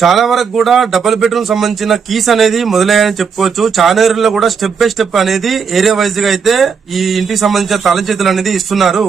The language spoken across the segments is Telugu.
చాలా వరకు కూడా డబుల్ బెడ్రూమ్ సంబంధించిన కీస్ అనేది మొదలయ్యాయని చెప్పుకోవచ్చు. చాలా ఏరియాలో కూడా స్టెప్ బై స్టెప్ అనేది ఏరియా వైజ్గా అయితే ఈ ఇంటికి సంబంధించిన తాళం చేతులు అనేది ఇస్తున్నారు.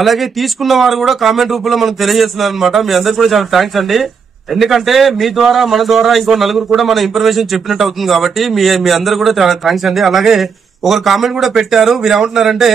అలాగే తీసుకున్న వారు కూడా కామెంట్ రూపంలో మనకు తెలియజేస్తున్నారు అనమాట మీ అందరికి కూడా చాలా థ్యాంక్స్ అండి. ఎందుకంటే మీ ద్వారా మన ద్వారా ఇంకో నలుగురు కూడా మన ఇన్ఫర్మేషన్ చెప్పినట్టు అవుతుంది కాబట్టి మీ మీ అందరు కూడా చాలా థ్యాంక్స్ అండి. అలాగే ఒకరు కామెంట్ కూడా పెట్టారు. మీరు ఏమంటున్నారంటే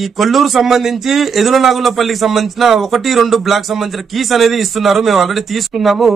ఈ కొల్లూరు సంబంధించి ఎదుల నాగులపల్లికి సంబంధించిన ఒకటి రెండు బ్లాక్ సంబంధించిన కీస్ అనేది ఇస్తున్నారు. మేము ఆల్రెడీ తీసుకున్నాము.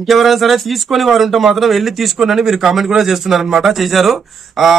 ఇంకెవరైనా సరే తీసుకొని వారు ఉంటే మాత్రం వెళ్ళి తీసుకొని అని మీరు కామెంట్ కూడా చేస్తున్నారు అనమాట చేశారు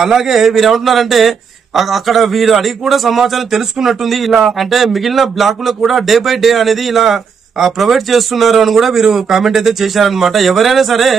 అలాగే వీరు ఏమంటున్నారంటే అక్కడ వీరు అడిగి కూడా సమాచారం తెలుసుకున్నట్టుంది. ఇలా అంటే మిగిలిన బ్లాకులో కూడా డే బై డే అనేది ఇలా ప్రొవైడ్ చేస్తున్నారు అని కూడా వీరు కామెంట్ అయితే చేశారనమాట ఎవరైనా సరే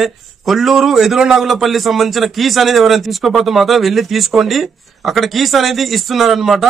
కొల్లూరు ఎదురునాగులపల్లి సంబంధించిన కీస్ అనేది ఎవరైనా తీసుకోకపోతే మాత్రం వెళ్ళి తీసుకోండి. అక్కడ కీస్ అనేది ఇస్తున్నారనమాట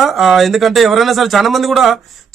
ఎందుకంటే ఎవరైనా సరే చాలా మంది కూడా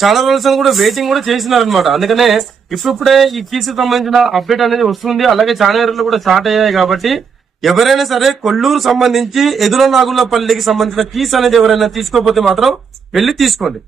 చాలా రోజులు కూడా వెయిటింగ్ కూడా చేసినారనమాట అందుకనే ఇప్పుడిప్పుడే ఈ కీస్ సంబంధించిన అప్డేట్ అనేది వస్తుంది. అలాగే చాలా ఏరియాలు కూడా స్టార్ట్ అయ్యాయి కాబట్టి ఎవరైనా సరే కొల్లూరు సంబంధించి ఎదురునాగులపల్లికి సంబంధించిన కీస్ అనేది ఎవరైనా తీసుకోకపోతే మాత్రం వెళ్ళి తీసుకోండి.